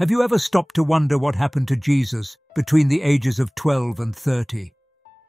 Have you ever stopped to wonder what happened to Jesus between the ages of 12 and 30?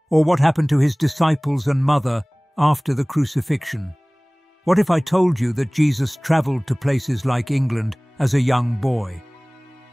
Or what happened to his disciples and mother after the crucifixion? What if I told you that Jesus travelled to places like England as a young boy?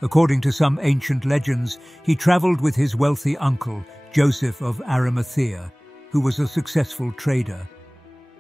According to some ancient legends, he travelled with his wealthy uncle, Joseph of Arimathea, who was a successful trader.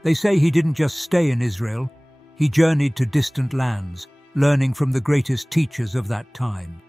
They say he didn't just stay in Israel, he journeyed to distant lands, learning from the greatest teachers of that time.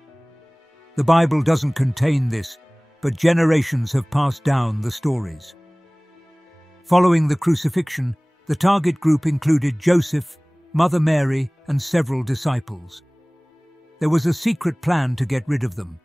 The Bible doesn't contain this, but generations have passed down the stories. Following the crucifixion, the target group included Joseph, Mother Mary, and several disciples. There was a secret plan to get rid of them,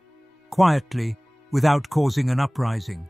quietly, without causing an uprising.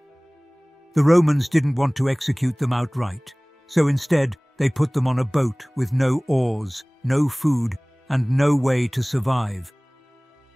The Romans didn't want to execute them outright, so instead they put them on a boat with no oars, no food, and no way to survive.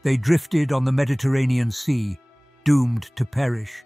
They drifted on the Mediterranean Sea, doomed to perish.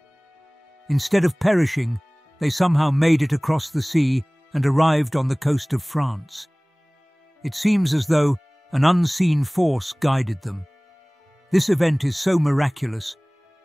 Instead of perishing, they somehow made it across the sea and arrived on the coast of France. It seems as though an unseen force guided them. This event is so miraculous,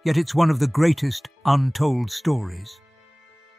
yet it's one of the greatest untold stories.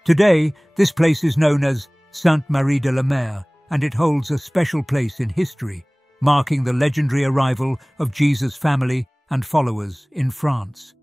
Today, this place is known as Sainte Marie de la Mer, and it holds a special place in history, marking the legendary arrival of Jesus' family and followers in France.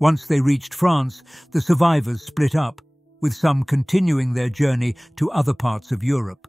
Once they reached France, the survivors split up, with some continuing their journey to other parts of Europe.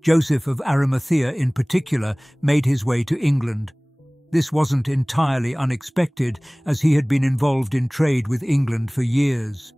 Joseph of Arimathea in particular made his way to England. This wasn't entirely unexpected, as he had been involved in trade with England for years.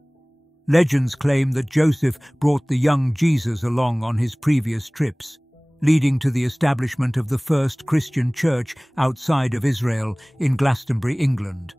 Legends claim that Joseph brought the young Jesus along on his previous trips, leading to the establishment of the first Christian church outside of Israel in Glastonbury, England.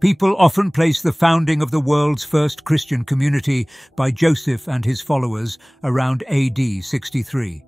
People often place the founding of the world's first Christian community by Joseph and his followers around AD 63.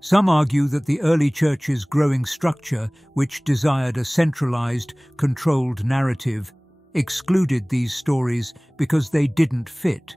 Some argue that the early church's growing structure, which desired a centralized, controlled narrative, excluded these stories because they didn't fit.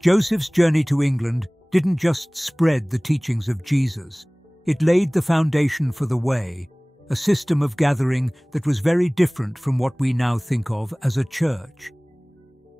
Joseph's journey to England didn't just spread the teachings of Jesus, it laid the foundation for the way, a system of gathering that was very different from what we now think of as a church.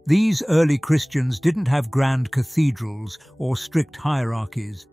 These early Christians didn't have grand cathedrals or strict hierarchies.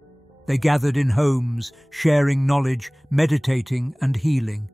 They gathered in homes, sharing knowledge, meditating and healing.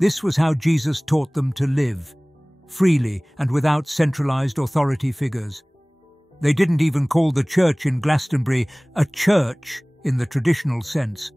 This was how Jesus taught them to live, freely and without centralized authority figures. They didn't even call the church in Glastonbury a church in the traditional sense.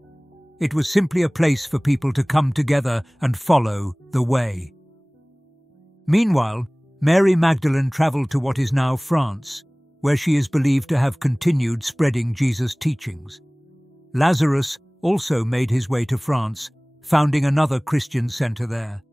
It was simply a place for people to come together and follow the way. Meanwhile, Mary Magdalene travelled to what is now France, where she is believed to have continued spreading Jesus' teachings. Lazarus also made his way to France, founding another Christian centre there.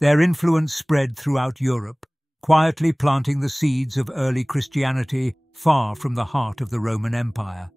Their influence spread throughout Europe, quietly planting the seeds of early Christianity far from the heart of the Roman Empire.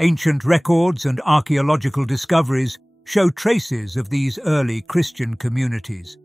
Ancient records and archaeological discoveries show traces of these early Christian communities.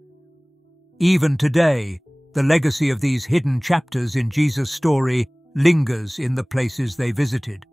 Even today, the legacy of these hidden chapters in Jesus' story lingers in the places they visited.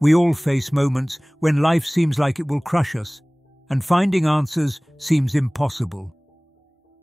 We all face moments when life seems like it will crush us, and finding answers seems impossible.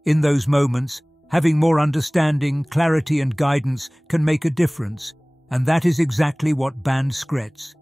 In those moments, having more understanding, clarity and guidance can make a difference, and that is exactly what Banned Secrets.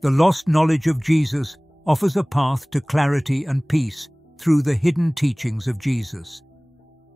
The lost knowledge of Jesus offers a path to clarity and peace through the hidden teachings of Jesus.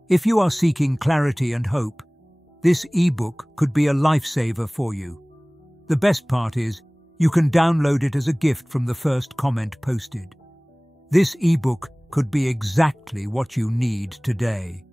If you are seeking clarity and hope, this ebook could be a lifesaver for you. The best part is, you can download it as a gift from the first comment posted. This ebook could be exactly what you need today.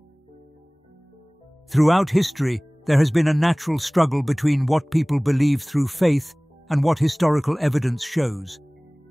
Throughout history, there has been a natural struggle between what people believe through faith and what historical evidence shows.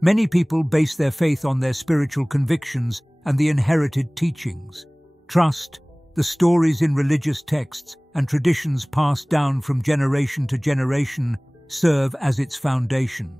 Many people base their faith on their spiritual convictions and the inherited teachings. Trust, the stories in religious texts and traditions passed down from generation to generation serve as its foundation.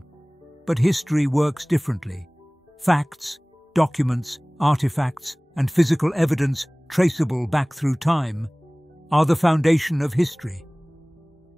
But history works differently. Facts, documents, artifacts, and physical evidence traceable back through time are the foundation of history.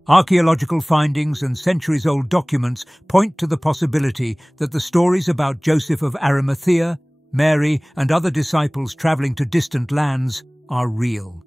Archaeological findings and centuries-old documents point to the possibility that the stories about Joseph of Arimathea, Mary, and other disciples travelling to distant lands are real.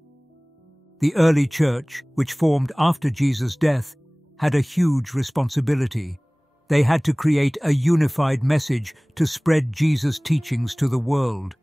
The early church, which formed after Jesus' death, had a huge responsibility. They had to create a unified message to spread Jesus' teachings to the world.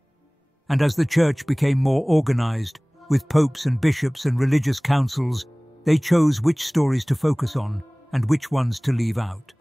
And as the church became more organized, with popes and bishops and religious councils, they chose which stories to focus on and which ones to leave out.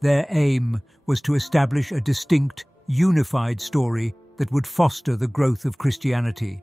Their aim was to establish a distinct, unified story that would foster the growth of Christianity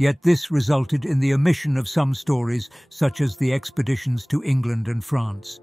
Yet this resulted in the omission of some stories, such as the expeditions to England and France.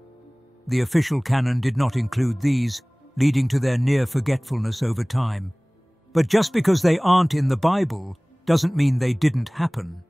The official canon did not include these, leading to their near forgetfulness over time. But just because they aren't in the Bible doesn't mean they didn't happen.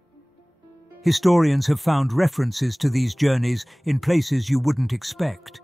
Historians have found references to these journeys in places you wouldn't expect.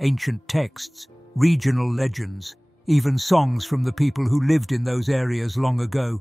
Ancient texts, regional legends, even songs from the people who lived in those areas long ago.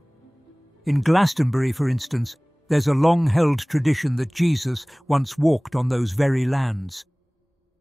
In Glastonbury, for instance, there's a long-held tradition that Jesus once walked on those very lands.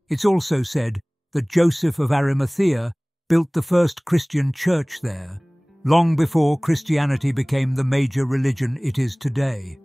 It's also said that Joseph of Arimathea built the first Christian church there, long before Christianity became the major religion it is today.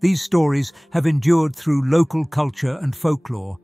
These stories have endured through local culture and folklore,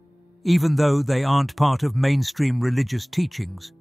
even though they aren't part of mainstream religious teachings.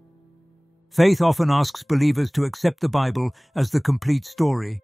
Faith often asks believers to accept the Bible as the complete story,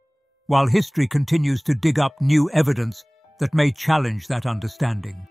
while history continues to dig up new evidence that may challenge that understanding.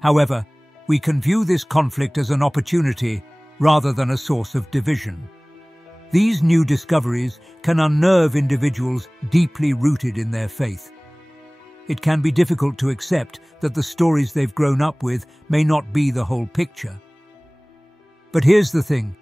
However, we can view this conflict as an opportunity rather than a source of division. These new discoveries can unnerve individuals deeply rooted in their faith. It can be difficult to accept that the stories they've grown up with may not be the whole picture. But here's the thing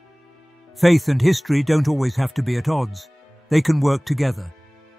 Faith and history don't always have to be at odds. They can work together.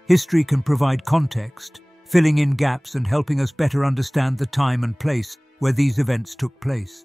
History can provide context, filling in gaps and helping us better understand the time and place where these events took place.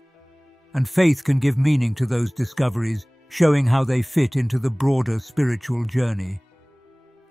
And faith can give meaning to those discoveries, showing how they fit into the broader spiritual journey.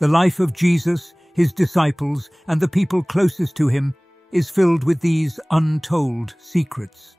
The life of Jesus, his disciples, and the people closest to him is filled with these untold secrets.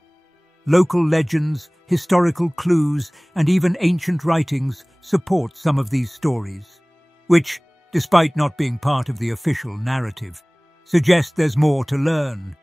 Local legends, historical clues, and even ancient writings support some of these stories, which, despite not being part of the official narrative, suggest there's more to learn.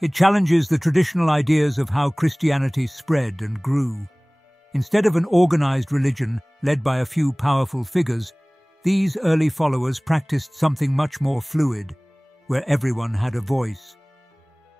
It challenges the traditional ideas of how Christianity spread and grew. Instead of an organized religion led by a few powerful figures, these early followers practiced something much more fluid, where everyone had a voice.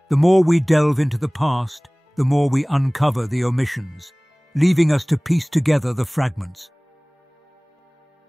The more we delve into the past, the more we uncover the omissions, leaving us to piece together the fragments.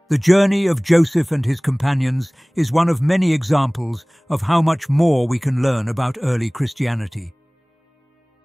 The journey of Joseph and his companions is one of many examples of how much more we can learn about early Christianity.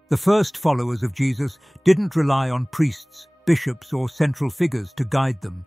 The first followers of Jesus didn't rely on priests, bishops or central figures to guide them.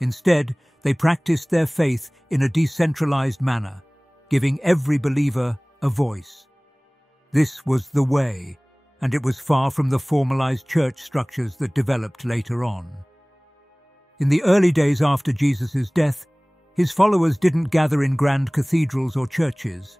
Instead, they practiced their faith in a decentralized manner, giving every believer a voice. This was the way, and it was far from the formalized church structures that developed later on. In the early days after Jesus' death, his followers didn't gather in grand cathedrals or churches.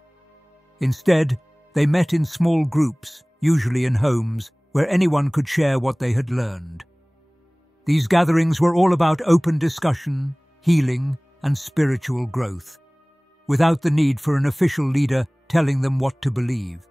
Instead, they met in small groups, usually in homes, where anyone could share what they had learned. These gatherings were all about open discussion, healing, and spiritual growth, without the need for an official leader telling them what to believe.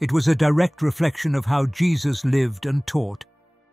It was a direct reflection of how Jesus lived and taught,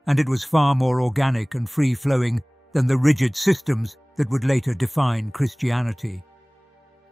and it was far more organic and free-flowing than the rigid systems that would later define Christianity.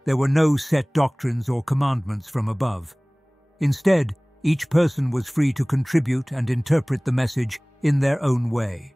There were no set doctrines or commandments from above. Instead, each person was free to contribute and interpret the message in their own way.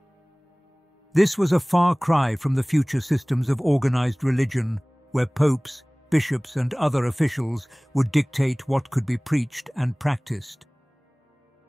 This was a far cry from the future systems of organized religion, where popes, bishops and other officials would dictate what could be preached and practiced.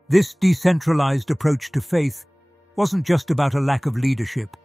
This decentralized approach to faith wasn't just about a lack of leadership.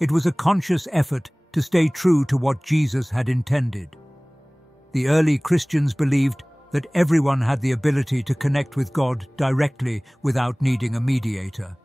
It was a conscious effort to stay true to what Jesus had intended. The early Christians believed that everyone had the ability to connect with God directly without needing a mediator.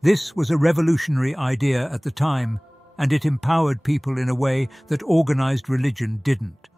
This was a revolutionary idea at the time and it empowered people in a way that organized religion didn't.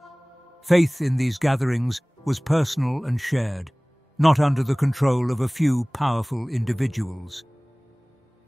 Faith in these gatherings was personal and shared, not under the control of a few powerful individuals.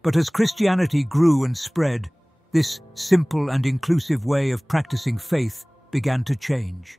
But as Christianity grew and spread, this simple and inclusive way of practicing faith began to change.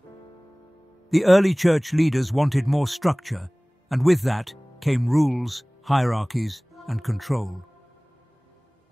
The early church leaders wanted more structure, and with that came rules, hierarchies, and control.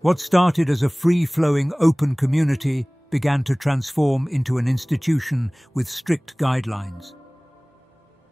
What started as a free-flowing open community began to transform into an institution with strict guidelines.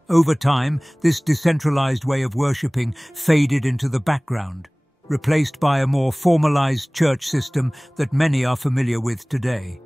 Over time, this decentralized way of worshipping faded into the background, replaced by a more formalized church system that many are familiar with today.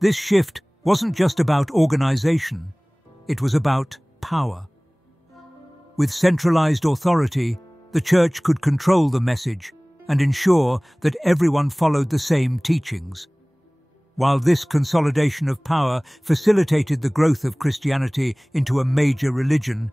This shift wasn't just about organization, it was about power. With centralized authority, the church could control the message and ensure that everyone followed the same teachings. While this consolidation of power facilitated the growth of Christianity into a major religion,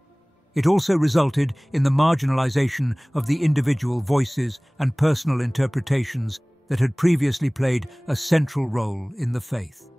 it also resulted in the marginalization of the individual voices and personal interpretations that had previously played a central role in the faith.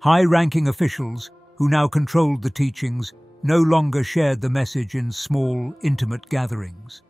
High-ranking officials, who now controlled the teachings, no longer shared the message in small, intimate gatherings.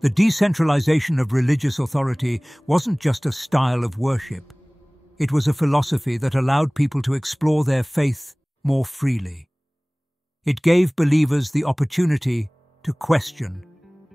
The decentralization of religious authority wasn't just a style of worship. It was a philosophy that allowed people to explore their faith more freely. It gave believers the opportunity to question,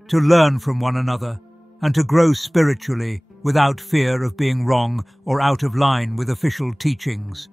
to learn from one another, and to grow spiritually without fear of being wrong or out of line with official teachings.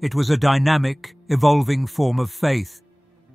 It was a dynamic, evolving form of faith,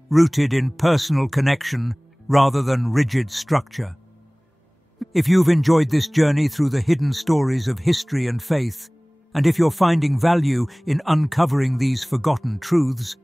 rooted in personal connection rather than rigid structure. If you've enjoyed this journey through the hidden stories of history and faith, and if you're finding value in uncovering these forgotten truths,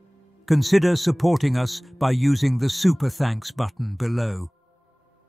consider supporting us by using the Super Thanks button below.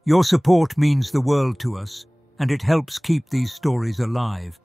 Your support means the world to us, and it helps keep these stories alive.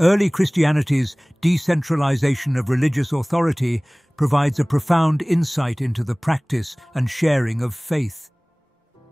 Early Christianity's decentralization of religious authority provides a profound insight into the practice and sharing of faith.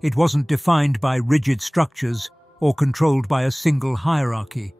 It wasn't defined by rigid structures or controlled by a single hierarchy.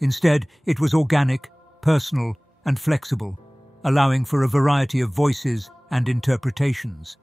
Instead, it was organic, personal, and flexible, allowing for a variety of voices and interpretations.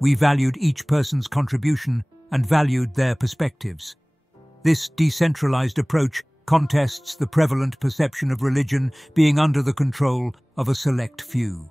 We valued each person's contribution and valued their perspectives. This decentralized approach contests the prevalent perception of religion being under the control of a select few.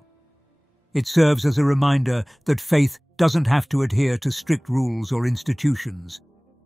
It serves as a reminder that faith doesn't have to adhere to strict rules or institutions.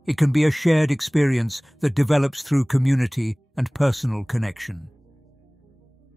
It can be a shared experience that develops through community and personal connection.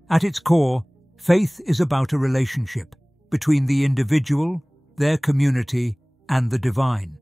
At its core, faith is about a relationship between the individual, their community, and the divine.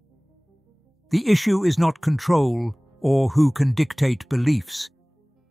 The issue is not control or who can dictate beliefs.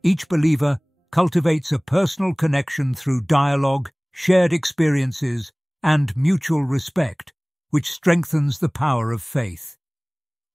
Each believer cultivates a personal connection through dialogue, shared experiences, and mutual respect, which strengthens the power of faith.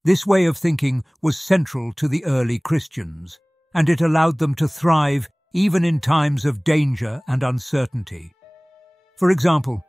This way of thinking was central to the early Christians, and it allowed them to thrive even in times of danger and uncertainty. For example,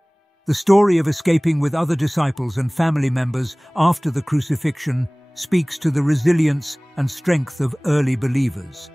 the story of escaping with other disciples and family members after the crucifixion speaks to the resilience and strength of early believers.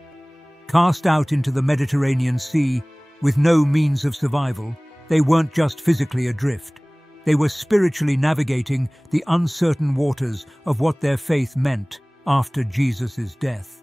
Cast out into the Mediterranean Sea with no means of survival, they weren't just physically adrift. They were spiritually navigating the uncertain waters of what their faith meant after Jesus' death.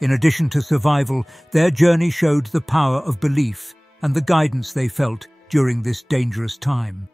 In addition to survival, their journey showed the power of belief and the guidance they felt during this dangerous time.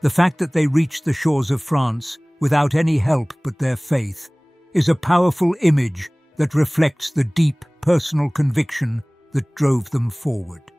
The fact that they reached the shores of France without any help but their faith is a powerful image that reflects the deep personal conviction that drove them forward.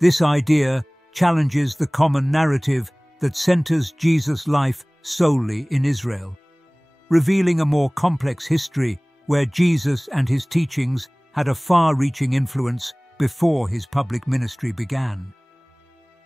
This idea challenges the common narrative that centers Jesus' life solely in Israel, revealing a more complex history where Jesus and his teachings had a far-reaching influence before his public ministry began.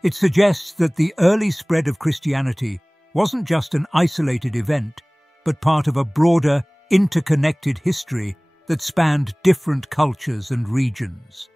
It suggests that the early spread of Christianity wasn't just an isolated event, but part of a broader, interconnected history that spanned different cultures and regions.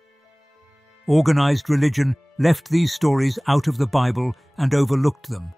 Organized religion left these stories out of the Bible and overlooked them,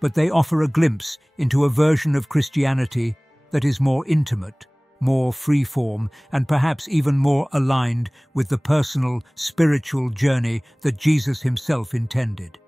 but they offer a glimpse into a version of Christianity that is more intimate, more free-form, and perhaps even more aligned with the personal, spiritual journey that Jesus himself intended.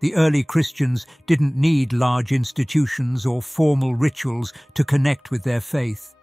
The early Christians didn't need large institutions or formal rituals to connect with their faith.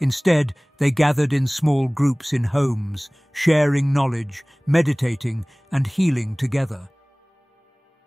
Instead, they gathered in small groups in homes, sharing knowledge, meditating and healing together.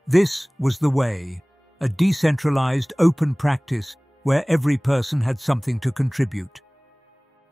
This was the way, a decentralized, open practice where every person had something to contribute.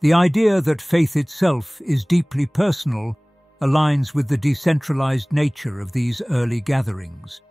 The idea that faith itself is deeply personal aligns with the decentralized nature of these early gatherings.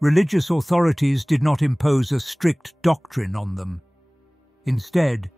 Religious authorities did not impose a strict doctrine on them. Instead,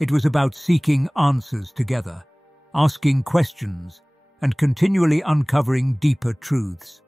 it was about seeking answers together, asking questions, and continually uncovering deeper truths.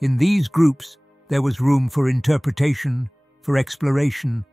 In these groups, there was room for interpretation, for exploration,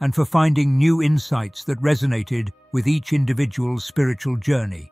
and for finding new insights that resonated with each individual's spiritual journey.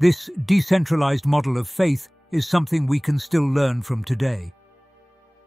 This decentralized model of faith is something we can still learn from today.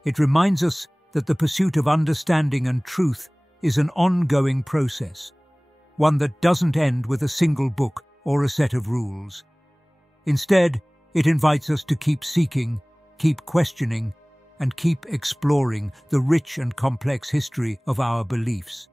It reminds us that the pursuit of understanding and truth is an ongoing process, one that doesn't end with a single book or a set of rules. Instead, it invites us to keep seeking, keep questioning, and keep exploring the rich and complex history of our beliefs.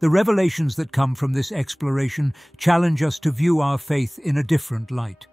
The revelations that come from this exploration challenge us to view our faith in a different light,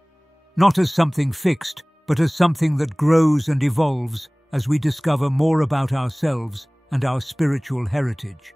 not as something fixed, but as something that grows and evolves as we discover more about ourselves and our spiritual heritage.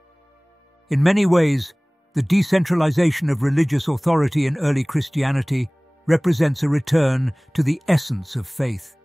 In many ways, the decentralization of religious authority in early Christianity represents a return to the essence of faith.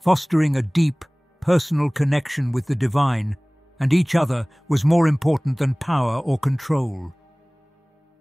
Fostering a deep, personal connection with the divine and each other was more important than power or control.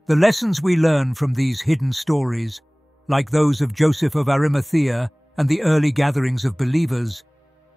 The lessons we learn from these hidden stories, like those of Joseph of Arimathea and the early gatherings of believers,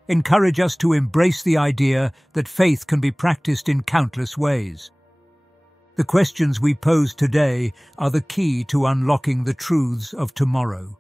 encourage us to embrace the idea that faith can be practiced in countless ways. The questions we pose today are the key to unlocking the truths of tomorrow.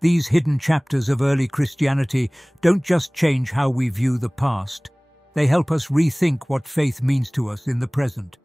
These hidden chapters of early Christianity don't just change how we view the past, they help us rethink what faith means to us in the present.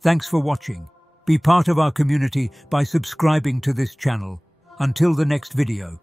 Thanks for watching. Be part of our community by subscribing to this channel. Until the next video.